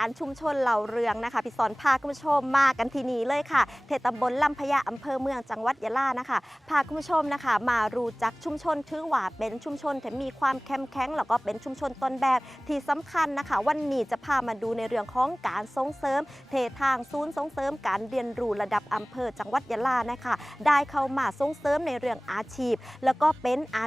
การชุมชนเหล่าเรืองนะคะพี่สอนพาคุณผู้ชมมากันที่นี่เลยค่ะเทศตำบลลำพญาอำเภอเมืองจังหวัดยะลานะคะ พาคุณผู้ชมนะคะ มารู้จักชุมชนถือว่าเป็นชุมชนที่มีความเข้มแข็งแล้วก็เป็นชุมชนต้นแบบที่สำคัญนะคะ วันนี้จะพามาดูในเรื่องของการส่งเสริม เททางศูนย์ส่งเสริมการเรียนรู้ระดับอำเภอจังหวัดยะลานะคะ ได้เข้ามาส่งเสริมในเรื่องอาชีพ แล้วก็เป็นอา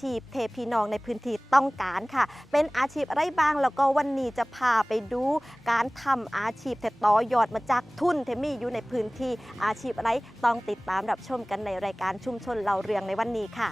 ชีพเทพีน้องในพื้นที่ต้องการค่ะ เป็นอาชีพอะไรบ้างแล้วก็วันนี้จะพาไปดูการทำอาชีพแต่ต่อยอดมาจากทุนเทมี่อยู่ในพื้นที่อาชีพอะไรต้องติดตามรับชมกันในรายการชุมชนเราเรืองในวันนี้ค่ะ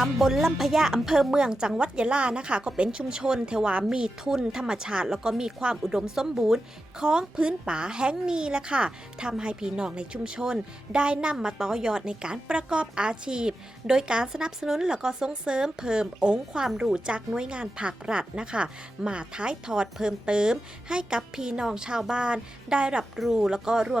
ตำบลลำพญาอำเภอเมืองจังหวัดยะลานะคะ ก็เป็นชุมชนเทวามีทุนธรรมชาติ แล้วก็มีความอุดมสมบูรณ์ของพื้นป่าแห่งนี้แหละค่ะทำให้พี่น้องในชุมชน ได้นำมาต่อยอดในการประกอบอาชีพ โดยการสนับสนุนแล้วก็ส่งเสริมเพิ่มองค์ความรู้จากหน่วยงานภาครัฐนะคะ มาท้ายทอดเพิ่มเติม ให้กับพี่น้องชาวบ้าน ได้รับรู้แล้วก็รว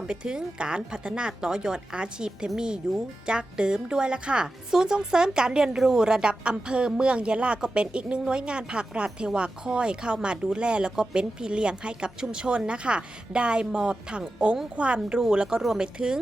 มไปถึงการพัฒนาต่อยอดอาชีพเทมีอยู่จากเดิมด้วยละค่ะ ศูนย์ส่งเสริมการเรียนรู้ระดับอำเภอเมืองยะลาก็เป็นอีกหนึ่งหน่วยงานภาครัฐเทวาคอยเข้ามาดูแลแล้วก็เป็นพี่เลี้ยงให้กับชุมชนนะคะ ได้มอบถังองค์ความรู้แล้วก็รวมไปถึง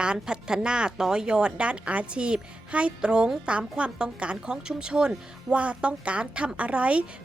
การพัฒนาต่อยอดด้านอาชีพ ให้ตรงตามความต้องการของชุมชน ว่าต้องการทำอะไร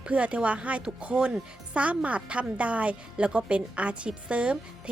เพื่อเทว่าให้ทุกคนสามารถทำได้ แล้วก็เป็นอาชีพเสริม เท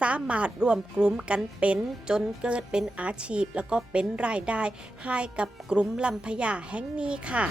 สามารถรวมกลุ่มกันเป็นจนเกิดเป็นอาชีพ แล้วก็เป็นรายได้ให้กับกลุ่มลำพญาแห่งนี้ค่ะ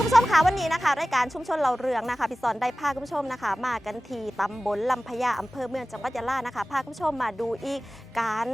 คุณผู้ชมคะวันนี้นะคะรายการชุมชนเราเรืองนะคะพี่สอนได้พาคุณผู้ชมนะคะ มากันที่ตำบลลำพญาอำเภอเมืองจังหวัดยะลานะคะพาคุณผู้ชมมาดูอีกการ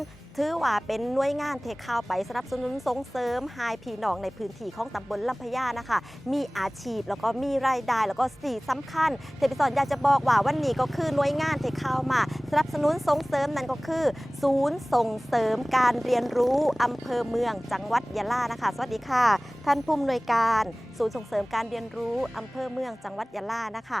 ถือว่าเป็นหน่วยงานเทข้าไปสนับสนุนส่งเสริมให้พี่น้องในพื้นที่ของตำบลลำพญานะคะ มีอาชีพแล้วก็มีรายได้แล้วก็สี่สำคัญเทพิสอนอยากจะบอกว่าวันนี้ก็คือหน่วยงานที่เข้าวมา สนับสนุนส่งเสริมนั่นก็คือ ศูนย์ส่งเสริมการเรียนรู้อำเภอเมืองจังหวัดยะลานะคะ สวัสดีค่ะ ท่านผู้อำนวยการศูนย์ส่งเสริมการเรียนรู้อำเภอเมืองจังหวัดยะลานะคะ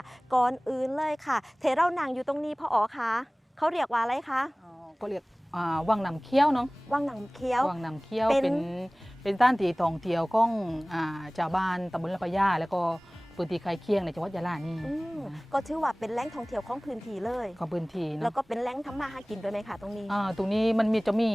ก่อนอื่นเลยค่ะ เทเรานางอยู่ตรงนี้พ่ออ๋อคะเขาเรียกว่าอะไรคะอ๋อก็เรียก อ่าวังน้ำเคี้ยวเนาะว่างหนังเคี้ยว วังน้ำเคี้ยวเป็น เป็นเป็นต้านตีท่องเที่ยวของอ่าชาวบ้านตำบลลำปะย่าแล้วก็พื้นที่ใกล้เคียงในจังหวัดยะลานี่อืมก็ถือว่าเป็นแหล่งท่องเที่ยวของพื้นที่เลยของพื้นที่แล้วเนาะก็เป็นแหล่งทำมาหากินด้วยไหมคะตรงนี้ อ่าตรงนี้มันมีจะมี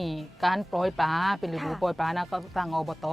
การปล่อยปลาเป็นฤดูค่ะปล่อยปลานะก็ตั้งอบต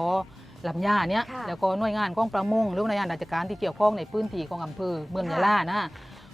ลำย่าเนี่ยค่ะ แล้วก็หน่วยงานของประมงหรือหน่วยงานราชการที่เกี่ยวข้องในพื้นที่ของอำเภอเมืองยะลานะ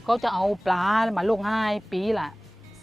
เขาจะเอาปลามาลงให้ปีละ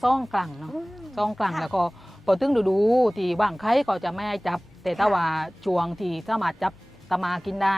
ซ่องกลังเนาะอืมซ่องกลางค่ะแล้วก็พอถึงฤดูที่ว่างไข่ก็จะไม่ให้จับ แต่ถ้าค่ะว่าช่วงที่สามารถจับตะมากินได้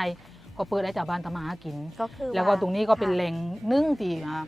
ก็เปิดให้ชาวบ้านตะมาหากิน ก็คือแล้วก็ตรงนี้ก็เป็นค่ะแหล่งหนึ่งที่อ่า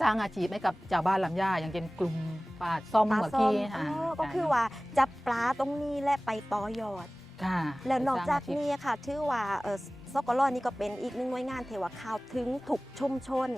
สร้างอาชีพให้กับชาวบ้านลำย่าอย่างเช่นกลุ่มปลาซ่อมปลาเมื่อส้กี้มอ่าอ๋อก็คือว่าจับปลาตรงนี้และไปต่อยอดค่ะแล้วนอกจากสร้งชีพนี้ค่ะชื่อว่าเออสกลอนี่ก็เป็นอีกหนึ่งหน่วยงานเทวาข่าวถึงถูกชุมชน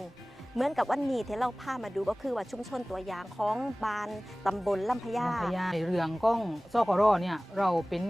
เหมือนกับวันนี้ที่เราพามาดูก็คือว่าชุมชนตัวอย่างของบ้านตำบลลำพญาลำพญาในเรื่องของซกรเนี่ยเราเป็น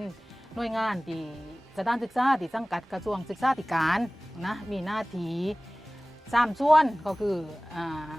หน่วยงานที่สถานศึกษาที่สังกัดกระทรวงศึกษาธิการนะมีหน้าที่สามส่วนก็คืออา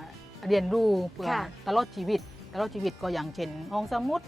เรียนรู้เพื่อค่ะตลอดชีวิต ตลอดชีวิตก็อย่างเช่นห้องสมุด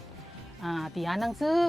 อ่าที่อ่านหนังสือ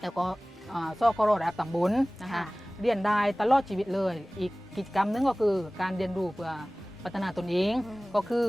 แล้วก็อ่าซกรระดับตำบลนะคะค่ะเรียนได้ตลอดชีวิตเลย อีกกิจกรรมหนึงก็คือการเรียนรู้เพื่อ พัฒนาตนเองอืมก็คือ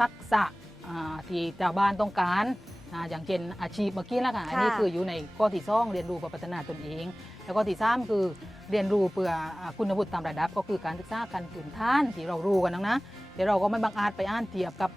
ทักษะอ่าที่ชาวบ้านต้องการอ่าอย่างเช่นอาชีพเมื่อกี้แล้วค่ะอันนี้ค่ะคืออยู่ในข้อที่สองเรียนรู้เพื่อพัฒนาตนเอง แล้วก็ที่สามคือเรียนรู้เพื่ออ่าคุณวุฒิตามระดับ ก็คือการศึกษาการพื้นฐานที่เรารู้กันนะนะเดี๋ยวเราก็ไม่บังอาจไปอ่านเทียบกับ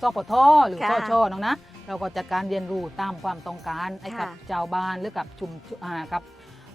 สปทหรือค่ะสชน้องนะเราก็จัดการเรียนรู้ตามความต้องการให้กับค่ะชาวบ้านหรือกับชุมอ่ากับ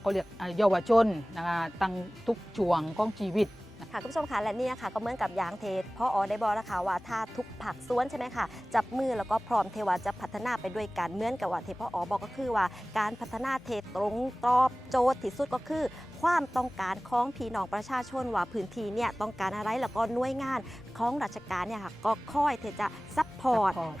เขาเรียกอ่าเยาวชนนะคะตั้งทุกช่วงของชีวิตนะ ค่ะคุณผู้ชมคะและนี่นะคะก็เหมือนกับยางเทศพ่ออได้บอกแล้วค่ะว่าถ้าทุกผักสวนใช่ไหมคะจับมือแล้วก็พร้อมเทวาจะพัฒนาไปด้วยกันเหมือนกับว่าเทพ่ออบอกก็คือว่า การพัฒนาเทตรงตอบโจทย์ที่สุดก็คือ ความต้องการของพี่น้องประชาชนว่าพื้นที่เนี่ยต้องการอะไรแล้วก็หน่วยงานของราชการเนี่ยค่ะก็ค่อยที่จะซัพพอร์ต support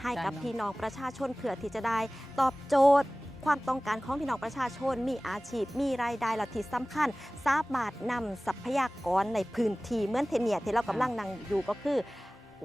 ให้กับได้เนอะพี่น้องประชาชนเพื่อที่จะได้ตอบโจทย์ ความต้องการของพี่น้องประชาชน มีอาชีพ มีรายได้และที่สำคัญสามารถนำทรัพยากรในพื้นที่เหมือนเทเนียที่เรากำลังนั่งอยู่ก็คือ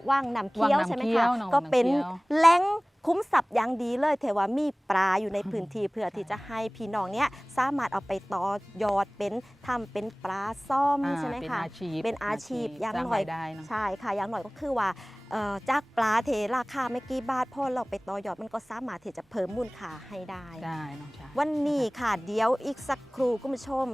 ว่างนำเคี้ยวว่างนำใช่ไหมเคี้ยคะวน้องก็เป็นนำเคี้ยวแหล่งคุ้มทรัพย์อย่างดีเลยเทว่ามีปลาอยู่ในพื้นที่เพื่อที่จะให้พี่น้องเนี้ยสามารถเอาไปต่อยอดเป็นทำเป็นปลาซ่อมอ่าใช่ไหมเป็นคะอาชีพเป็นอาชีพอย่างสร้หน่อยรายได้เนอะใช่ค่ะอย่างหน่อยก็คือว่าเอ่อจากปลาเทราคาไม่กี่บาทพอเราไปต่อยอดมันก็สามารถที่จะเพิ่มมูลค่าให้ได้ได้น้องชายวันนี้ค่ะเดี๋ยวอีกสักครู่คุณผู้ชม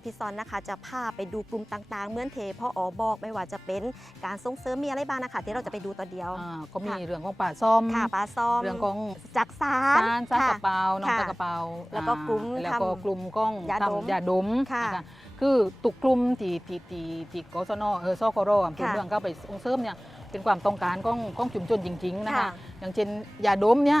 พี่ซอนนะคะ จะพาไปดูกลุ่มต่างๆ เหมือนเทพ่ออ๋อบอกไม่ว่าจะเป็นการส่งเสริมมีอะไรบ้างนะคะที่เราจะไปดูต่อเดียวอ่าก็มีค่ะเรื่องของป่าซ่อมค่ะปลาซ้อมเรื่องของจักสาซานนซานค่ะกระเป๋าน้องค่ะตะกระเป๋าแล้วก็อ่ากลุ่มแล้วก็ทำกลุ่มกล้องยาดมทำยาดมค่ะนคือตุกกลุ่มที่ที่ที่ที่กศนเออซอกรอำเภอค่ะเมืองก็ไปส่งเสริมเนี่ย เป็นความต้องการของของชุมชนจริงๆนะคะค่ะอย่างเช่นยาดมเนี่ย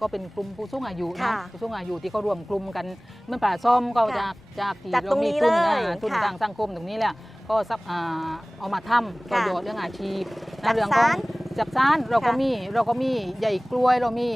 ก็เป็นกลุ่มผู้สูงอายุเนาะค่ะผู้สูงอายุที่เขารวมกลุ่มกันเมื่อป่าซ่อมก็ค่ะจากจากที่จากตรงนี้ทุนเลยอ่าทุนค่ะทางสังคมตรงนี้แหละก็ซับอ่าเอามาทำประโยชน์เรื่องอาชีพจักเรื่องขสาองนจับซานเราก็ค่ะ มีเราก็มีใหญ่กล้วยเรามี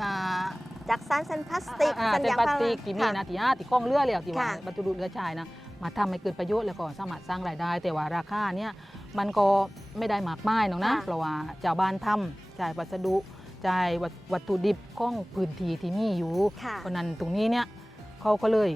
อ่าจักสานเส้นพลาสติกอ่าสัญเป็นญาพลาสพาติกที่มีค่ะนะที่ห้าที่กล้องเลือดแล้วที่ว่าค่ะบรรจุเรือชายนะมาทำให้เกิดประโยชน์แล้วก็สามารถสร้างรายได้ แต่ว่าราคาเนี่ย มันก็ไม่ได้มากมายหรอกนะค่ะ เพราะว่าชาวบ้านทำจ่ายวัสดุจ่ายวัตวัตถุดิบของพื้นที่ที่มีอยู่ ค่ะ เพราะนั้นตรงนี้เนี่ยเขาก็เลย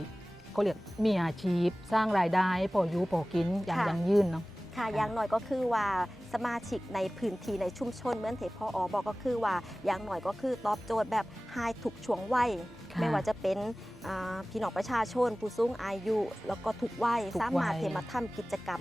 เขาเรียกมีอาชีพสร้างรายได้พออยู่พอกินอย่างค่ะ ยั่งยืนเนาะ ค่ะอย่างหน่อยก็คือว่าสมาชิกในพื้นที่ในชุมชนเหมือนเทพออบอกก็คือว่าอย่างหน่อยก็คือตอบโจทย์แบบไฮทุกช่วงวัย ค่ะไม่ว่าจะเป็นอ่าพี่น้องประชาชน ผู้สูงอายุ แล้วก็ทุกวัยทุกวัย สามารถเทมาทำกิจกรรม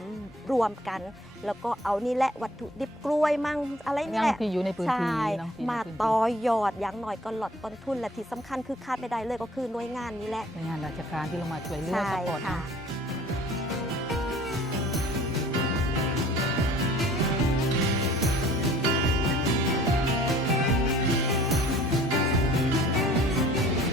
รวมกัน แล้วก็เอานี่แหละวัตถุดิบกล้วยมั่งอะไรนี่ยังแหละ ที่อยู่ในพื้นใช่ ที่เนาะที่อยู่ในมาพื้นที่ต่อยอดอย่างหน่อยก็ลดต้นทุนและที่สำคัญคือคาดไม่ได้เลยก็คือหน่วยงานนี้แหละ ในงานราชการที่เรามาช่วยเหลือใช่สปอร์ตค่ะ นะ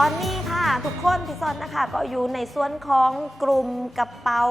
ตอนนี้ค่ะทุกคนพี่ซอนนะคะ ก็อยู่ในส่วนของกลุ่มกระเป๋า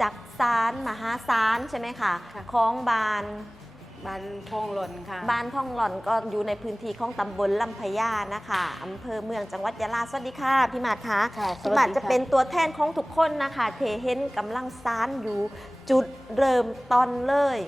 จักสารมหาสารใช่ไหมคะค่ะ ของบานบ้านพองหล่นค่ะบ้านท่องหล่อนก็อยู่ในพื้นที่ของตำบลลำพญานะคะอำเภอเมืองจังหวัดยะลาสวัสดีค่ะพี่หมาดคะค่ะ พี่หมาดจะเป็นตัวแทนของทุกคนนะคะเทเห็นกำลังสารอยู่จุดเริ่มต้นเลย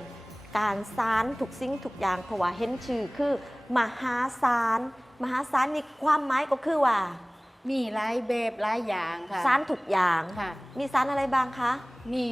การสารทุกสิ่งทุกอย่างเพราะว่าเห็นชื่อคือมหาสาร มหาสารนี่ความหมายก็คือว่า มีหลายแบบหลายอย่างค่ะ สารทุกอย่างค่ะ มีสารอะไรบ้างคะ มี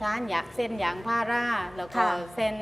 สารหยักเส้นหยางพาราแล้วก็ค่ะเส้น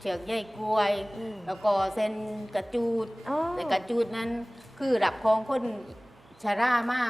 เชือกใยกล้วย อืมแล้วก็เส้นกระจูดอ๋อ แต่กระจูดนั้นคือรับของคนชรามา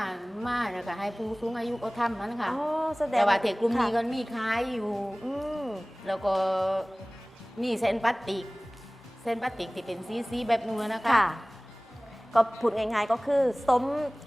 มานะคะให้ผู้สูงอายุเขาทำนั้นค่ะ อ๋อแสดงแต่ว่าเทกลุ่มนี้ก็ค่ะมีขายอยู่ อืมแล้วก็มีเส้นพลาสติก เส้นพลาสติกที่เป็นซีซีๆแบบนู้นนะคะ ค่ะ ก็พูดง่ายๆก็คือสม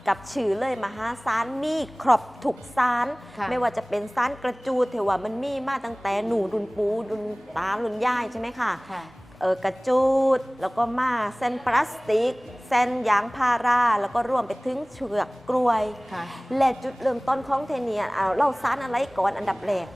กับชื่อเลยมหาสารมีครบถูกสาร ค่ะ ไม่ว่าจะเป็นสารกระจูดเถอะว่ามันมีมาตั้งแต่หนูรุนปูรุนตารุนย่ายใช่ไหมคะค่ะ เออกระจูด แล้วก็มาเส้นพลาสติก เส้นยางพารา แล้วก็รวมไปถึงเชือกกล้วย ค่ะ และจุดเริ่มต้นของเทเนียเอาเล่าสารอะไรก่อนอันดับแรก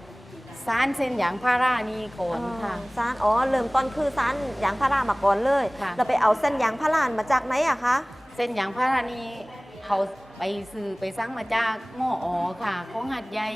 สารเส้นหยางพารานี่ก่อนค่ะอ๋อสารอ๋อเริ่มต้นคือสารยางพารามาก่อนเลย ค่ะ เราไปเอาเส้นยางพารามาจากไหนอะคะเส้นหยางพารานี่เขาไปซื้อไปสั่งมาจากหม้ออ๋อค่ะของหัดใหญ่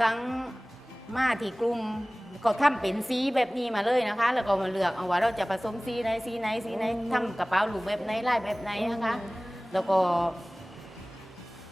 สั่งมาที่กลุ่มก็ทำเป็นสีแบบนี้มาเลยนะคะ แล้วก็มาเลือกเอาว่าเราจะผสมสีไหนสีไหนสีไหนอืมทำกระเป๋าลูกแบบไหนลายแบบไหนนะคะอืมแล้วก็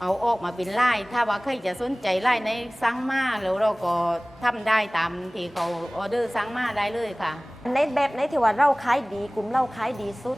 เอาออกมาเป็นลายถ้าว่าใครจะสนใจลายในสั่งมาแล้วเราก็ทำได้ตามที่เขาออเดอร์สั่งมาได้เลยค่ะ ในแบบในที่ว่าเราขายดีกลุ่มเราขายดีสุด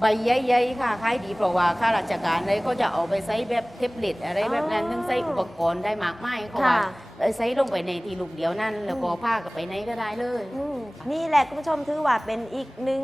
ใบใหญ่ๆค่ะขายดีเพราะว่าข้าราชการเลยก็จะเอาไปใช้แบบเทปเล็ตอะไรแบบนั้นอ๋อซึ่งใช้อุปกรณ์ได้มากมายเพราะว่า ค่ะเวใส่ลงไปในทีลูกเดียวนั่น แล้วก็ผ้ากับไปไหนก็ได้เลย อืมนี่แหละคุณผู้ชมถือว่าเป็นอีกหนึ่ง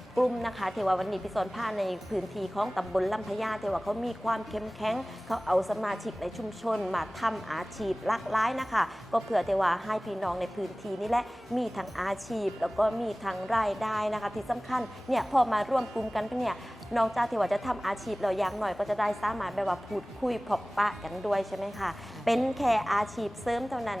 กลุ่มนะคะที่ว่าวันนี้พี่สอนผ้าในพื้นที่ของตำบลลำพญาที่ว่าเขามีความเข้มแข็งเขาเอาสมาชิกในชุมชนมาทำอาชีพหลากหลายนะคะ ก็เพื่อที่ว่าให้พี่น้องในพื้นที่นี่แหละมีทั้งอาชีพ แล้วก็มีทั้งรายได้นะคะ ที่สำคัญเนี่ยพอมาร่วมกลุ่มกันเนี่ย นอกจากที่ว่าจะทำอาชีพเราอย่างหน่อยก็จะได้สามารถแบบว่าพูดคุยพบปะกันด้วยใช่ไหมคะเป็นแค่อาชีพเสริมเท่านั้น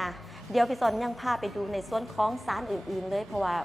นะเดี๋ยวพี่สอนยังพาไปดูในส่วนของสารอื่น ๆ เลยเพราะว่า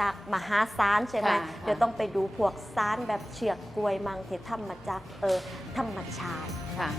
จากมหาสารใช่ไหมค่ะเดี๋ยวต้องไปดูพวกสารแบบเชือกกล้วยมังที่ทำมาจากเออธรรมชาติค่ะ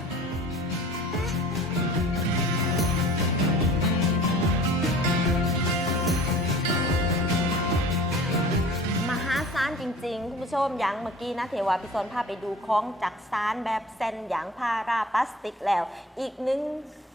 าศาลจริง ๆ คุณผู้ชมอย่างเมื่อกี้นะเทวาพิซอนพาไปดูของจากสารแบบเซนอย่างพาราพลาสติกแล้ว อีกหนึ่ง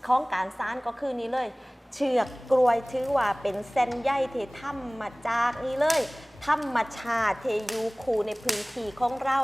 ของการสารก็คือนี้เลย เชือกกลวยถือว่าเป็นเส้นใยที่ทำมาจากนี้เลยธรรมชาติเทอยูคูในพื้นที่ของเรา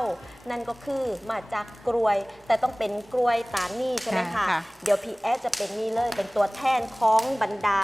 นั่นก็คือมาจากกลวย แต่ต้องเป็นกลวยตานี่ใช่ไหมคะค่ะค่ะเดี๋ยวพี่แอดจะเป็นนี่เลย เป็นตัวแทนของบรรดา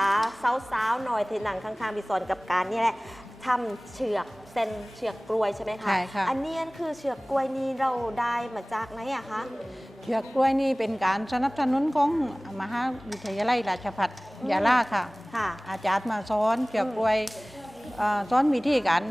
สาวๆหน่อยที่หนังข้างๆพี่สอนกับการนี่แหละ ทำเชือกเส้นเชือกกล้วยใช่ไหมคะใช่ค่ะ อันนี้คือเชือกกล้วยนี้เราได้มาจากไหนอะคะเชือกกล้วยนี่เป็นการสนับสนุนของมหาวิทยาลัยราชภัฏยาลาค่ะ ค่ะ อาจารย์มาสอนเชือกกล้วยเอ่อสอนวิธีการ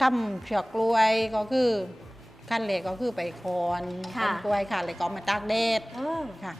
ทำเชือกกล้วยก็คือขั้นเหล็กก็คือไปโคนค่ะ ต้นกล้วยค่ะแล้วก็มาตากแดดอืมค่ะ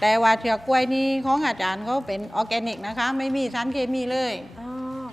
แต่ว่าเชือกกล้วยนี่ของอาจารย์เขาเป็นออร์แกนิกนะคะ ไม่มีสารเคมีเลยอ๋อ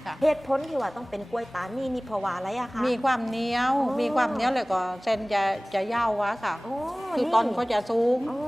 ค่ะ เหตุผลที่ว่าต้องเป็นกล้วยตานี่นี่เพราะว่าอะไรอะคะ มีความเหนียว อ๋อ มีความเหนียวแล้วก็เส้นจะจะยาววะค่ะ โอ้คือต้นเขาจะสูงอ๋อ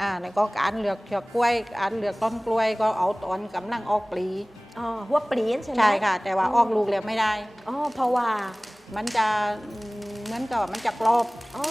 อ่า แล้วก็การเลือกเชือกกล้วยการเลือกต้นกล้วยก็เอาตอนกำลังออกปลี อ๋อหัวปลีนใช่ไหมใช่ค่ะ แต่ว่าอ๋อออกลูกแล้วไม่ได้ อ๋อเพราะว่ามันจะอืมเหมือนกับมันจะกรอบ อ๋อ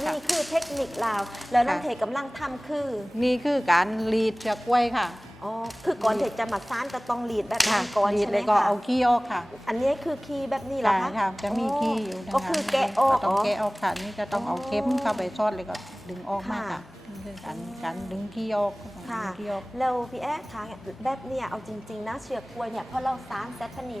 นี่คือเทคนิคเราวแล้วน้องเทกำลังทำคือ นี่คือการรีดเชือกกล้วยค่ะ อ๋อคือก่อนเทจะมาซ่านก็ต้องรีดแบบนั้นก่อนรีดใช่ไหมแล้วก็คะเอาขี้ออกค่ะอันนี้คือคีย์แบบนี้เหรอใช่คะค่ะจะมีขี้อยู่นะคะก็คือแกะออกก็ต้องเหรอแกะออกค่ะนี่จะต้องเอาอ๋อเข็มเข้าไปซ่อนเลยก็ดึงออกมาค่ะค่ะนี่คือการการดึงขี้ออกค่ะ ดึงขี้ออก แล้วพี่แอ๊คะแบบเนี่ยเอาจริงๆนะเชือกกล้วยเนี่ยพอเราสารเซตพันนี้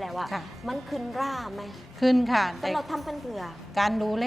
แล้วอะค่ะ มันขึ้นร่าไหมขึ้นค่ะแต่แต่เราทำพันเผื่อ การดูแล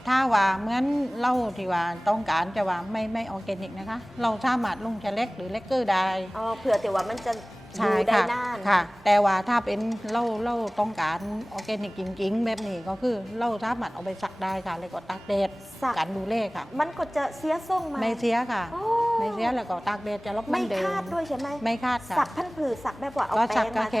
ถ้าว่าเหมือนเหล่าที่ว่าต้องการจะว่าไม่ไม่ออร์แกนิกนะคะ เราสามารถลงจะเล็กหรือเล็กเกอร์ได้อ๋อเผื่อแต่ว่ามันจะอใช่ยู่ได้ค่ะนานค่ะ แต่ว่าถ้าเป็นเหล่าเหล่าต้องการออร์แกนิกจริงๆ แบบนี้ก็คือเหล่าสามารถเอาไปสักได้ค่ะ แล้วก็ตากแดดสักการดูแลค่ะ มันก็จะเสียส่งมาไม่เสียค่ะ โอ้ไม่เสียแล้วก็ตากแดดจะลบไม่มันเดิมคาดด้วยใช่ไหมไม่คาดค่ะ สักพันผือสักแบบว่าเอาก็แปรสักงก็มาแค่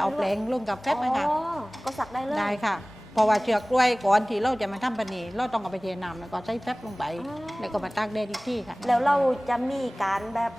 เอาทแปลงลงกับแฟบนะคะอ๋อก็สักได้เลย ได้ค่ะ เพราะว่าเชือกกล้วยก่อนที่เราจะมาทำปานนีเราต้องเอาไปเทน้ำแล้วก็ใส่แฟบลงไป อ๋อ แล้วก็มาตากแดดอีกที่ค่ะ แล้วเราจะมีการแบบ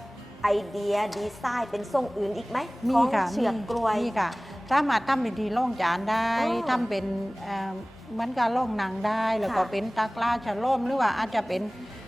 ไอเดียดีไซน์เป็นทรงอื่นอีกไหมมีของค่ะเชือกกล้วย มีค่ะสามารถทำเป็นทีล่องจานได้อ๋อทำเป็นเอ่อเหมือนกับล่องหนังได้ แล้วก็ค่ะ เป็นตากล้าฉล่มหรือว่าอาจจะเป็น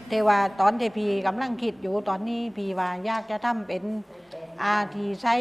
เทว่าตอนที่พีกำลังคิดอยู่ตอนนี้พีว่าอยากจะทำเป็นอาที่ใช้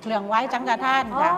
เครื่องไว้สังฆทานอ๋อค่ะ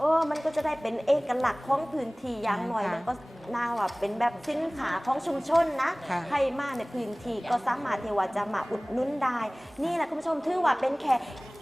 เออมันก็จะได้เป็นเอกลักษณ์ของพื้นที่อย่างหน่อยใช่ค่ะมันก็น่าว่าเป็นแบบสินค้าของชุมชนนะค่ะ ใครมาในพื้นที่ก็สามารถเทว่าจะมาอุดหนุนได้ นี่แหละคุณผู้ชมถือว่าเป็นแค่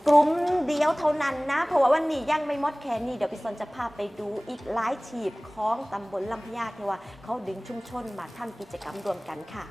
กลุ่มเดียวเท่านั้นนะ เพราะว่าวันนี้ยังไม่หมดแค่นี้เดี๋ยวพี่สนจะพาไปดูอีกหลายทีบของตำบลลำพญาเทว่าเขาดึงชุมชนมาทำกิจกรรมรวมกันค่ะ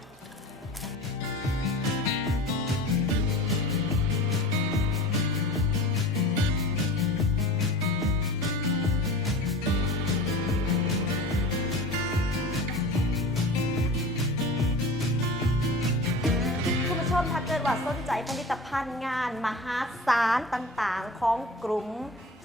ฑ์งานมหาศาลต่างๆ ของกลุ่ม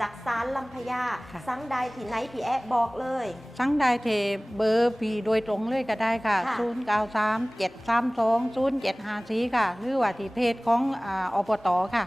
จากสารลำพญาค่ะ สั่งใดที่ไหนพี่แอะบอกเลย สั่งได้เทเบอร์พีโดยตรงเลยก็ได้ค่ะ ค่ะ 0 9 3 7 3 2 0 7 5 4ค่ะ หรือว่าที่เพจของอาอปตค่ะ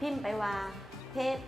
พิมพ์ไปว่าเพจ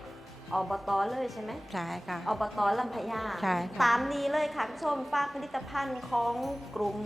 อบตเลยใช่ไหม ใช่ค่ะ อบตลำพญาใช่ค่ะตามนี้เลยค่ะคุณผู้ชมฝากผลิตภัณฑ์ของกลุ่ม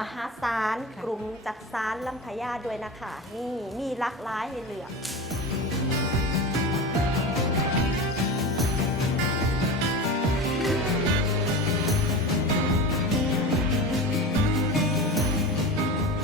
มหาศาลค่ะกลุ่มจักสารลำพญาด้วยนะคะ นี่มีหลากหลายให้เลือก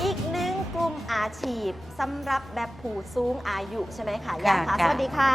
อีกหนึ่งกลุ่มอาชีพพสำหรับแบบผู้สูงอายุใช่ไหมคะค่ะยายคะค่ะ สวัสดีค่ะ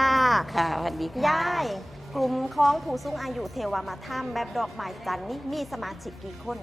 ค่ะสวัสดีค่ะยายกลุ่มของผู้สูงอายุเทวามาถ้ำแบบดอกไม้จันทร์นี่มีสมาชิกกี่คน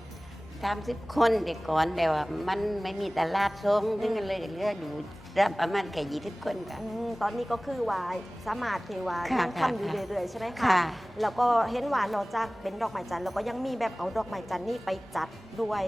สามสิบคนเด็กก่อนแต่ว่ามันไม่มีตลาดส่งซึ่งก็เลยเหลืออยู่รับประมาณแค่ยี่สิบคนค่ะ อืมตอนนี้ก็คือว่าสามารถเทวาค่ะยังค่ะทำอยู่ค่ะเรื่อยๆใช่ไหมคะค่ะ แล้วก็เห็นว่านอกจากเป็นดอกไม้จันทร์แล้วก็ยังมีแบบเอาดอกไม้จันทร์นี่ไปจัดด้วย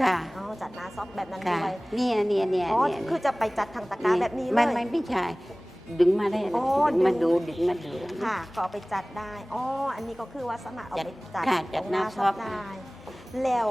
ค่ะอ๋อจัดหน้าซอฟแบบนั้นค่ะด้วยเนี่ยเนี่ยเนี่ยอ๋อเนี่ยคือจะไปจัดทางตะกร้าแบบนี้เลไม่ยไม่ไม่ใช่ดึงมาได้นะอ๋อดึงมาดึงดูดึงมาดู ค่ะก็เอาไปจัดได้อ๋ออันนี้ก็คือว่าสามารถเอาไปจัดค่ะจัดหน้าตรงช็อปได้ แล้ว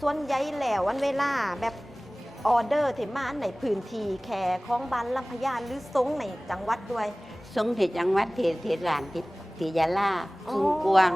ส่วนใหญ่แล้ววันเวลาแบบออเดอร์ที่มาในพื้นที่แค่ของบ้านลำพญาหรือซงในจังหวัดด้วยส่งที่จังหวัดที่ที่ร้านที่ที่ยาลาอ๋อสุงกวาง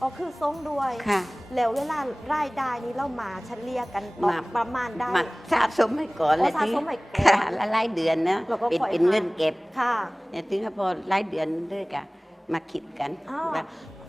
อ๋อคือซงด้วย ค่ะ แล้วเวลารายได้นี้เรามาเฉลี่ยกันตกมา ประมาณได้มาสะสมไว้ก่อนอ๋อแล้วสะถึงสมไว้ก่อนค่ะละรายเดือนนะแล้วก็เป็นปล่อยเป็นมา เงินเก็บค่ะ เนี่ยถึงพอรายเดือนด้วยกันมาคิดกันอ้าว ว่า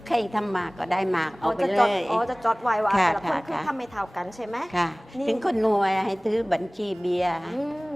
ใครทำมาก็ได้มากเอาไปจะเลจดยอ๋อจะจดไว้ว่าค่ะแต่ละคนค่ะคือค่ะ ทำไม่เท่ากันใช่ไหม ค่ะ นี่ ถึงคนหน่วยให้ถือบัญชีเบียร์ อืม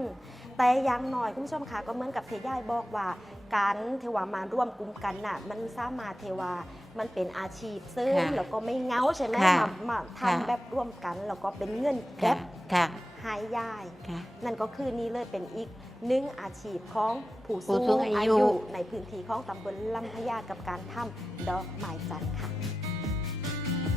แต่อยังหน่อยคุณผู้ชมคะก็เหมือนกับเทย่ายบอกว่า การเทวามาร่วมกลุ่มกันน่ะ มันสามารถเทวามันเป็นอาชีพซึ่งค่ะแล้วก็ไม่เหงาใช่ไหมค่ะมามาค่ะ ทำแบบร่วมกัน แล้วก็เป็นเงินแก็ค่ะบค่ะหายย่าย ค่ะ นั่นก็คือนี่เลยเป็นอีก หนึ่งอาชีพของผู้ผู้สูสูงงอายุอายุ ในพื้นที่ของตำบลลำพญากับการทำดอกไม้จันทร์ค่ะ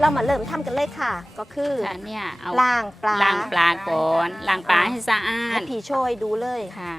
เรามาเริ่มทำกันเลยค่ะ ก็คือค่ะเนี่ยเอาล้างปลาล้างปลาก่อนล้างปลาให้สะอาให้ดพี่ช่วยดูเลย ค่ะ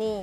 นี่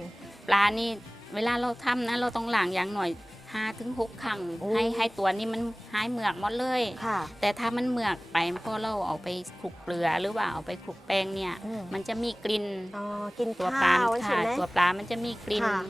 ปลานี่ เวลาเราทำนะเราต้องล้างอย่างหน่อยห้าถึงหกครั้งโอ้ ให้ให้ตัวนี้มันหายเหมือกหมดเลย ค่ะแต่ถ้ามันเหมือกไปพอเราเอาไปคลุกเกลือหรือว่าเอาไปคลุกแป้งเนี่ย อืมมันจะมีกลิ่นอ๋อกินตัวปลาข้าวใช่ค่ะไหม ตัวปลามันจะมีกลิ่นค่ะ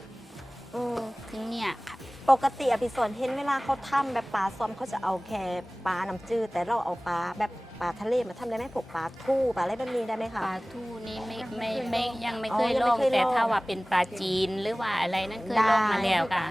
อืมถึงเนี่ยค่ะปกติอภิสนเห็นเวลาเขาทำแบบปลาซ้อมเขาจะเอาแค่ปลาน้ำจืดแต่เราเอาปลาแบบ ปลาทะเลมาทำได้ไหมพวกปลาทู่ปลาอะไรแบบนี้ได้ไหมคะปลาทูนี่ไม่ไม่ไม่ยังไม่อ๋อเคยยังลไม่องเคยลองแต่ถ้าว่าเป็นปลาจีนหรือว่าอะไรนั่นเคยลองมาแล้วค่ะ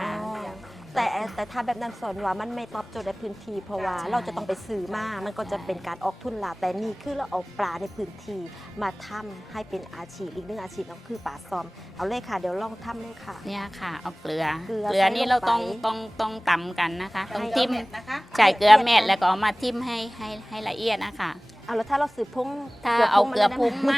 ค่ะ อ๋อ แต่แต่ถ้าแบบนั้นสอนว่ามันไม่ตอบโจทย์ในพื้นที่เพราะว่าใช่เราจะต้องไปซื้อมา มันก็จะเป็นการออกทุนลาแต่นี่คือเราเอาปลาในพื้นที่มาทำให้เป็นอาชีพอีกหนึ่งอาชีพนั่นคือปลาซ้อม เอาเลยค่ะเดี๋ยวลองทำเลยค่ะ เนี่ยค่ะ เอาเกลือ เกลือเกลือนี่ใส่ลงเราต้องไปต้องต้องตำกันนะคะ ต้องให้ทิมนะคะใส่เกลือแมดละเอียดนะแล้วก็เอามาทิมให้ให้ให้ละเอียดนะคะเอาแล้วถ้าเราซื้อพุ่งถ้าเอาเกลือพุ้งม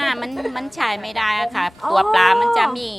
า มันมันใช้ไม่ได้อะค่ะ ตัวปลามันจะมี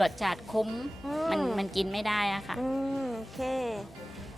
รสชาติคุ้มอืมันมันกินไม่ได้อะค่ะอืมโอเค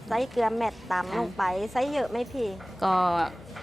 ใส่เกลือแมตตามค่ะลงไปใส่เยอะไหมพี่ก็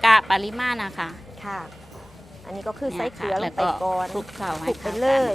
กะปริมาณนะคะค่ะ อันนี้ก็คือใส่นี่ยเกลือลค่ะแล้งวไปก่อนคลุกเข้าคให้ลุกไปข้ากันเลย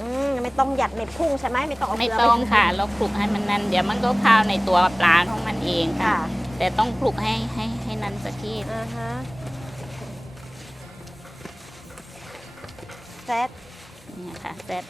อืมไม่ต้องหยัดในพุ่งใช่ไหมไม่ต้องเอาไม่เกลืต้องปค่ะ เราคลุกให้มันนันเดี๋ยวมันก็ข้าวในตัวปลาของมันเองค่ะค่ะ แต่ต้องคลุกให้ให้ให้นันสักทีอ่าฮะแซดเนี่ยค่ะเสร็จ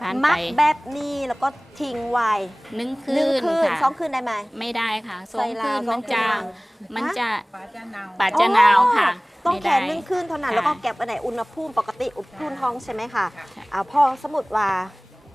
ผ่านมัไปกแบบนี้แล้วก็ทิ้งไว้นึ่งหคืนึ่งนคืนค่ะสองคืนได้ไหม ไม่ได้ค่ะสอใส่งลาคืวนสอมังนคืนจะวางมันจะปลาจะหนาวปลาจะหนาวค่ะต้องไม่แค่ได้ นึ่งคืนเท่านั้น ค่ะแล้วก็เก็บไว้ในอุณหภูมิปกติอุณหภูมิห้องใช่ไหมคะค่ะอ่าพอสมมติว่า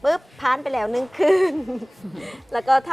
ปุ๊บผ่านไปแล้วหนึ่งคืน แล้วก็ท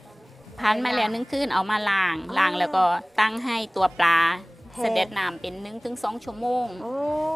ำ พันมาแล้วนึ่งคืนเอามาล้างอ๋อล้างแล้วก็ตั้งให้ตัวปลาแห้ง เสด็จน้ำเป็นหนึ่งถึงสองชั่วโมงโอ้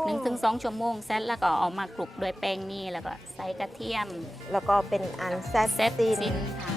หนึ่งถึงสองชั่วโมงเสร็จแล้วก็เอามาคลุกด้วยแป้งนี่แล้วก็ใส่กระเทียม แล้วก็เป็นอันแซดเซตซีนซินค่ะ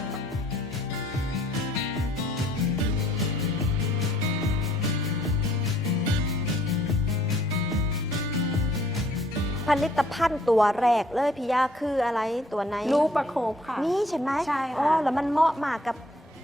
ผลิตภัณฑ์ตัวแรกเลยพี่ยาคืออะไรตัวไหน ลูกประโคบค่ะ นี่ใช่ไหมใช่ค่ะ อ๋อ แล้วมันเหมาะมากกับ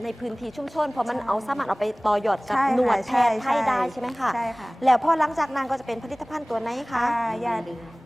ในพื้นที่ชุมชนเพราะมันใช่เอาสามารถเอาไปต่อยอดกับใช่หน่วยค่ะแพทย์ไทยได้ใช่ไหมคะใช่ค่ะ แล้วพอหลังจากนั้นก็จะเป็นผลิตภัณฑ์ตัวไหนคะอ่ายา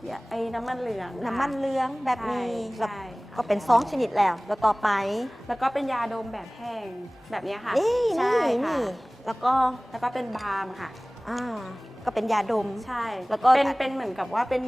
อยาไอ้น้ำมันเหลืองค่ะน้ำมันเหลืองแบบนี้ใช่แล้วใช่ก็เป็นสองชนิดแล้ว แล้วต่อไป แล้วก็เป็นยาดมแบบแห้งแบบเนี้ยค่ะนี่ใช่นี่ค่ะนี่แล้วก็แล้วก็เป็นบาล์มค่ะ อ่าก็เป็นยาดม ใช่แล้วก็ เป็นเป็นเหมือนกับว่าเป็น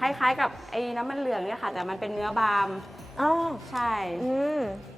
คล้ายๆ กับไอ้น้ำมันเหลืองเนี่ยค่ะ แต่มันเป็นเนื้อบาล์มอ๋อใช่ อืมอัน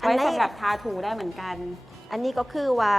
ไว้นี้สำหรับทาถูได้เหมือนกัน อันนี้ก็คือว่า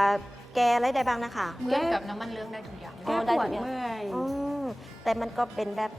แกอะไรได้บ้างนะคะเหมือนกับน้ำมันเลืองได้ทุกอย่างอ๋แก้อได้ปวดทุกอย่างเมื่อยอืมแต่มันก็เป็นแบบ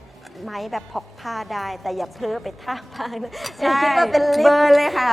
ไหมแบบพกพาได้ แต่อย่าเพลอไปท่าพางนะใช่คิดว่าเป็นลิเบฟอต์ร์เลยค่ะ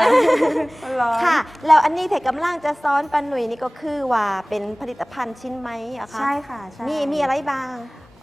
มันร้อนค่ะ แล้วอันนี้เพจกำลังจะซ้อนปันหนุ่ยนี่ก็คือว่าเป็นผลิตภัณฑ์ชิ้นไหมอะคะใช่ค่ะใช่มีมีอะไรบ้าง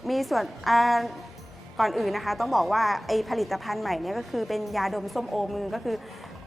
มีส่วนอ่าก่อนอื่นนะคะ ต้องบอกว่าไอผลิตภัณฑ์ใหม่เนี่ยก็คือเป็นยาดมส้มโอมือก็คือ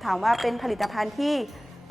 ถามว่าเป็นผลิตภัณฑ์ที่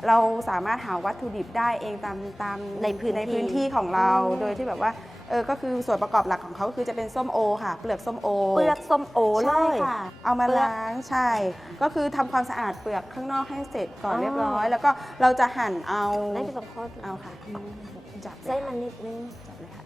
เราสามารถหาวัตถุดิบได้เองตามตามในพื้นที่ในพื้นที่ของเราอืมโดยที่แบบว่าเออก็คือส่วนประกอบหลักของเขาคือจะเป็นส้มโอค่ะ เปลือกส้มโอ เปลือกส้มโอเลใช่ยค่ะ เอามาเปลือกล้างใช่ ก็คือทำความสะอาดเปลือกข้างนอกให้เสร็จก่อนอ๋อเรียบร้อย แล้วก็เราจะหั่นเอาได้ไปสองข้อเอาค่ะจับเลยใส่มันนิดนึงจับเลยค่ะ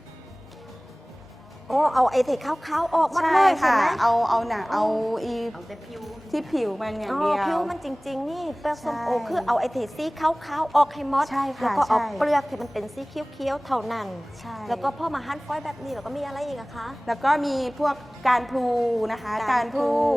โอ้เอาไอ้เทขาวๆออกหมดเลใช่ยใช่ค่ะไหมเอาเอาหนังอ๋อเอาอีเอาแต่ผิวที่ผิวมันอย่างอ๋อเดียว ผิวมันจริง ๆ นี่เปลือกส้มโอใช่คือเอาไอ้เทสีขาวๆออกให้หมดใช่ค่ะแล้วก็เอาใช่ เปลือกที่มันเป็นสีเขียวๆเท่านั้น ใช่ แล้วก็พอมาหั่นฟอยแบบนี้แล้วก็มีอะไรอีกอะคะ แล้วก็มีพวกการพลูนะคะ กาการรพพลูลู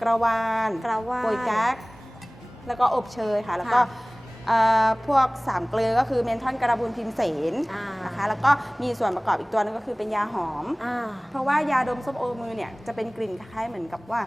กระวานกระว่านโปยกั๊กแล้วก็อบเชยค่ะ แล้วก็ค่ะเอ่อ พวกสามเกลือก็คือเมนทอนกระบุนพิมเสนอ่านนะคะแล้วก็มีส่วนประกอบอีกตัวนึงก็คือเป็นยาหอมอ่าเพราะว่ายาดมส้มโอมือเนี่ยจะเป็นกลิ่นคล้ายๆเหมือนกับว่า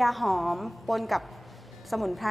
ยาหอมปนกับสมุนไพร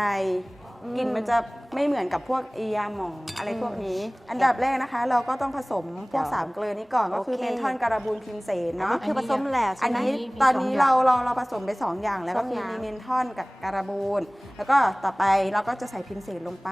อืมกลิ่นมันจะไม่เหมือนกับพวกอียาหมองอะไรอืมพวกนี้ อันดับแรกนะคะ เราก็ต้องผสมพวกเดี๋ยวสามเกลือนี้ก่อนก็คือโอเคเมนทอนการาบูนพิมเสนอันเนาะนี้คือผสมแล้วอัใช่นไหมนี้มีตอนนี้สองอย่างเราเราเราผสมไป 2 อย่างแล้วสก็องคืออย่างมีเมนทอนกับการาบูนแล้วก็ต่อไปเราก็จะใส่พิมเสนลงไป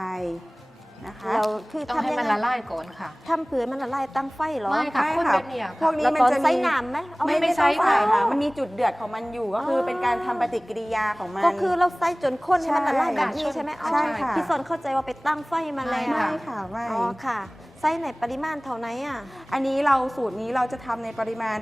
นะคะเราคือต้องทำให้ยังมันไงละลายก่อนค่ะ ทำเผือมันละลายตั้งไฟเหรอไม่ค่ะไม่คนค่ะแบบเนี้ยพวกนี้แล้วมันตอนจะมีใส่น้ำไหมเอาไม่ไม่ไม่ต้องใส่ใส่ค่ะอ๋อมันมีจุดเดือดของมันอยู่ก็คือเป็นการทำปฏิกิริยาของมัน ก็คือเราใส่จนข้นให้มันละลายใช่แบบนี้ใช่ไหมอ๋อใช่ค่ะ พี่สนเข้าใจว่าไปตั้งไฟมาแล้วไม่ไม่ค่ะไม่อ๋อค่ะใส่ในปริมาณเท่าไหนอะ อันนี้เราสูตรนี้เราจะทำในปริมาณ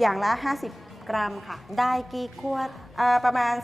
อย่างละ 50 กรัมค่ะได้กี่ขวด อ่าประมาณ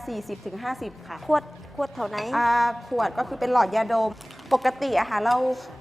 40-50 ค่ะขวดขวดเท่าไหน อ่าขวดก็คือเป็นหลอดยาดม ปกติอะค่ะเรา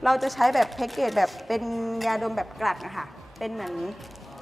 เราจะใช้แบบแพ็กเกจแบบเป็นยาดมแบบกลัดอะค่ะ เป็นเหมือน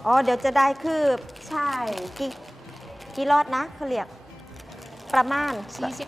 อ๋อเดี๋ยวจะได้คือใช่กี่กี่รอดนะเขาเรียกประมาณ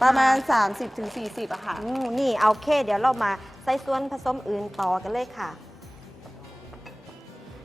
ประมาณ 30-40อะค่ะ อืมนี่เอาเค เดี๋ยวเรามาใส่ส่วนผสมอื่นต่อกันเลยค่ะ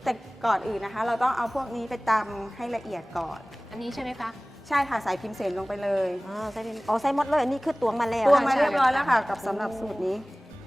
แต่ก่อนอื่นนะคะ เราต้องเอาพวกนี้ไปตำให้ละเอียดก่อน อันนี้ใช่ไหมคะ ใช่ค่ะใส่พิมพ์เสนลงไปเลย อ๋อใส่เป็นอ๋อใส่หมดเลยอันนี้คือตวงมาแล้ว ตัวมาใช่เรียบร้อยแล้วค่ะ กับสำหรับสูตรนี้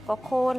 ก็คน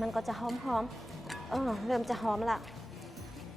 มันก็จะหอมหอมๆเออเริ่มจะหอมละ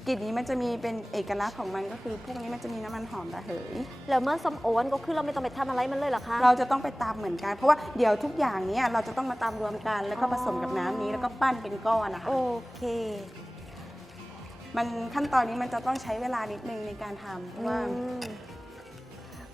กลิ่นนี้มันจะมีเป็นเอกลักษณ์ของมันก็คือ พวกนี้มันจะมีน้ำมันหอมระเหย แล้วเมื่อส้มโอนก็คือเราไม่ต้องไปทำอะไรมันเลยเหรอคะ เราจะต้องไปตำเหมือนกัน เพราะว่าเดี๋ยวทุกอย่างเนี้ยเราจะต้องมาตำรวมกัน แล้วก็ผสมกับน้ำนี้แล้วก็ปั้นเป็นก้อนนะคะโอเค มันขั้นตอนนี้มันจะต้องใช้เวลานิดนึงในการทำเพราะว่าอืม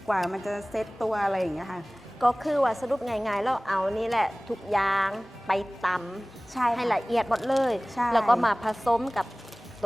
กว่ามันจะเซตตัวอะไรอย่างเงี้ยค่ะ ก็คือว่าสรุปง่ายๆแล้วเอานี่แหละทุกอย่างไปตำใช่ให้ละเอียดหมดเลย ใช่ แล้วก็มาผสมกับ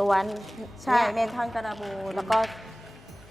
ตัวใช่เนี่ยเมนทอนกระบูนแล้วก็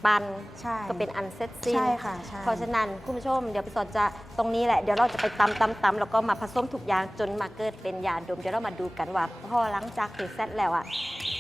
ปั่นใช่ก็เป็นอันเสร็จสิ้น ใช่ค่ะใช่เพราะฉะนั้นคุณผู้ชมเดี๋ยวพี่สอนจะตรงนี้แหละเดี๋ยวเราจะไปตำตำตำแล้วก็มาผสมทุกอย่างจนมาเกิดเป็นยาดมเดี๋ยวเรามาดูกันว่าพอหลังจากที่เสร็จแล้วอะ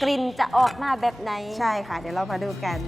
กลิ่นจะออกมาแบบไหน ใช่ค่ะ เดี๋ยวเรามาดูกัน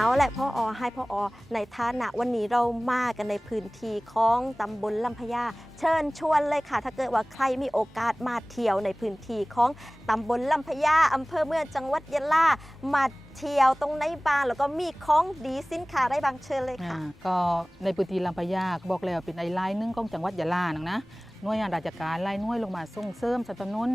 เอาแหละพ่ออให้พ่ออในฐานะวันนี้เรามากันในพื้นที่ของตำบลลำพญาเชิญชวนเลยค่ะ ถ้าเกิดว่าใครมีโอกาสมาเที่ยวในพื้นที่ของตำบลลำพญาอำเภอเมืองจังหวัดยะลามาเที่ยวตรงไหนบ้างแล้วก็มีของดีสินค้าอะไรบางเชิญเลยค่ะ ก็ในพื้นที่ลำปะยาบอกแล้วเป็นไอไลน์นึงของจังหวัดยะลาหนังนะหน่วยงานราชการไล่หน่วยลงมาส่งเสริมสนับสนุน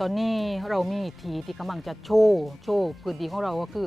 ตอนนี้เรามีทีที่กำลังจะโชว์โชว์พื้นที่ของเราก็คือ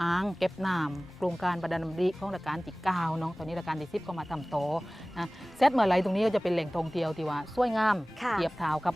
อ่างเก็บน้ำโครงการประดานดำริของรัชการที่เก้าเนาะตอนนี้รัชการที่สิบก็มาทำโตอนะเซตเมื่อไหรตรงนี้ก็จะเป็นแหล่งท่องเที่ยวที่ว่าสวยงามค่ะเทียบเท่ากับ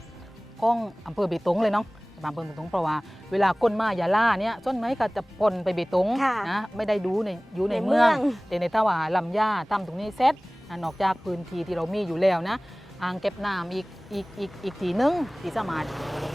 ก้องอำเภอเบตงเลยเนาะอำเภอเบตงเพราะว่าเวลาคนมายาล่าเนี่ยส่วนไหนก็จะปนไปเบตงค่ะนะไม่ได้ดูในอยู่ในในเมืองเมือง แต่ในท่าว่าลำย่าตั้มตรงนี้เซ็ตอะนอกจากพื้นที่ที่เรามีอยู่แล้วนะอ่างเก็บน้ำอีกอีกอีกอีกทีนึงที่สามารถ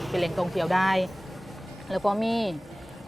เป็นแหล่งท่องเที่ยวได้ แล้วก็มี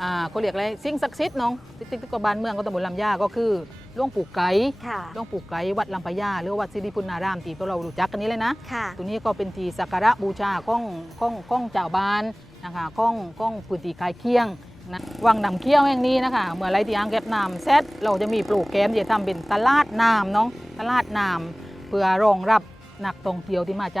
อ่าเขาเรียกอะไรสิ่งศักดิ์สิทธิ์เน้องสิ่งที่กบานเมืองก็ตำบลลำย่าก็คือหลวงปู่ไก่ค่ะหลวงปู่ไก่วัดลำปะย่าหรือว่าวัดสิริพุนารามที่พวกเรารู้จักกันนี้เลยนะ ค่ะ ตัวนี้ก็เป็นที่สักการะบูชาของของของเจ้าบ้านนะคะของของพื้นที่คายเคียงนะวังน้ำเคี้ยวแห่งนี้นะคะเมื่อไรที่อ่างเก็บน้ำเสร็จเราจะมีปลูกแกมที่จะทำเป็นตลาดน้ำเนาะตลาดน้ำเพื่อรองรับนักท่องเที่ยวที่มาจ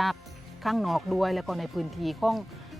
ากข้างนอกด้วยแล้วก็ในพื้นที่ของ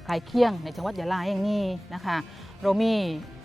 ขายเคียงในจังหวัดยะลาแห่งนี้นะคะ เรามี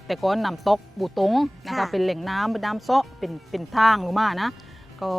แต่ก่อนน้ำตกบูตงนะคะค่ะเป็นแหล่งน้ำเป็นน้ำเซาะเป็นเป็นทางลงมานะก็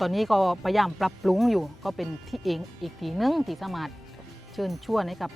ตอนนี้ก็พยายามปรับปรุงอยู่ ก็เป็นที่เองอีกทีนึงที่สามารถเชิญชวนให้กับ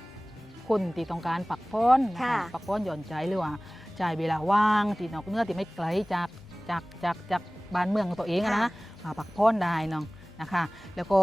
คนที่ต้องการปักพ้อนนะค่ะคะปักพ้อนหย่อนใจหรือว่าจ่ายเวลาว่างที่นอกเหนื้อที่ไม่ไกลจากจากจากจากบ้านเมืองของตัวเองอะนะมาปักพ้อนได้เน้องนะคะ แล้วก็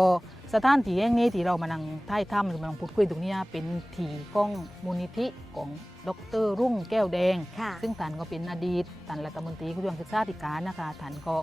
สถานที่แห่งนี้ที่เรามานั่งท่ายถ้ำหรือมานั่งพูดคุยตรงเนี้ยเป็นที่ของมูลนิธิของดรรุ่งแก้วแดง ค่ะ ซึ่งท่านก็เป็นอดีตท่านรัฐมนตรีกระทรวงศึกษาธิการนะคะท่านก็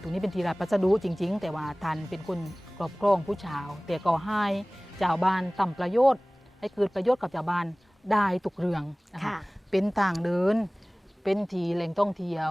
ตรงนี้เป็นทีราชพัสดุจริง ๆ แต่ว่าท่านเป็นคนกรอบครองผู้ชาว แต่ก็ให้เจ้าบ้านต่ำประโยชน์ ให้เกิดประโยชน์กับเจ้าบ้านได้ทุกเรื่องนะคะ ค่ะ เป็นต่างเดิน เป็นทีแหล่งท่องเที่ยว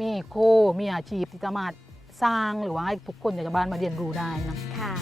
มีโค มีอาชีพที่สามารถสร้างหรือว่าให้ทุกคนจากชาวบ้านมาเรียนรู้ได้นะ ค่ะ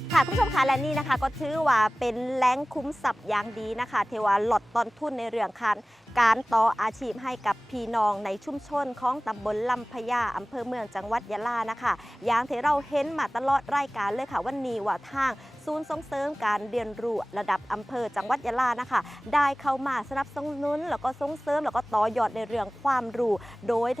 ค่ะคุณผู้ชมคะและนี่นะคะ ก็ถือว่าเป็นแหล่งคุ้มทรัพย์อย่างดีนะคะ เทว่าลดตอนทุนในเรื่องคันการต่ออาชีพให้กับพี่น้องในชุมชนของตำบลลำพญาอำเภอเมืองจังหวัดยะลานะคะอย่างที่เราเห็นมาตลอดรายการเลยค่ะ วันนี้ว่าทางศูนย์ส่งเสริมการเรียนรู้ระดับอำเภอจังหวัดยะลานะคะ ได้เข้ามาสนับสนุนแล้วก็ส่งเสริมแล้วก็ต่อยอดในเรื่องความรู้ โดยเท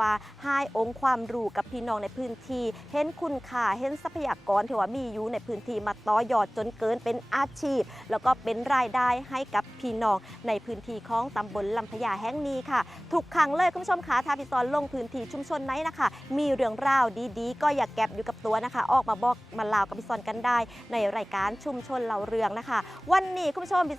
ว่าให้องค์ความรู้กับพี่น้องในพื้นที่ เห็นคุณค่าเห็นทรัพยากรเทว่ามีอยู่ในพื้นที่มาต่อยอดจนเกินเป็นอาชีพ แล้วก็เป็นรายได้ให้กับพี่น้องในพื้นที่ของตำบลลำพญาแห่งนี้ค่ะทุกครั้งเลยคุณผู้ชมคะถ้าพี่ซอนลงพื้นที่ชุมชนไหนนะคะ มีเรื่องราวดีๆ ก็อย่าแก็บอยู่กับตัวนะคะ ออกมาบอกมาล่ากับพี่ซอนกันได้ในรายการชุมชนเหล่าเรืองนะคะ วันนี้คุณผู้ชมพี่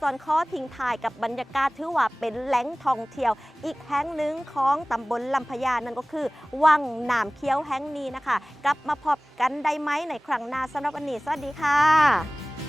ซอนข้อทิ้งทายกับบรรยากาศถือว่าเป็นแหล่งท่องเที่ยว อีกแห่งหนึ่งของตำบลลำพญานั่นก็คือ วังน้ำเคี้ยวแห่งนี้นะคะ กลับมาพบกันได้ไหมในครั้งหน้าสำหรับวันนี้สวัสดีค่ะ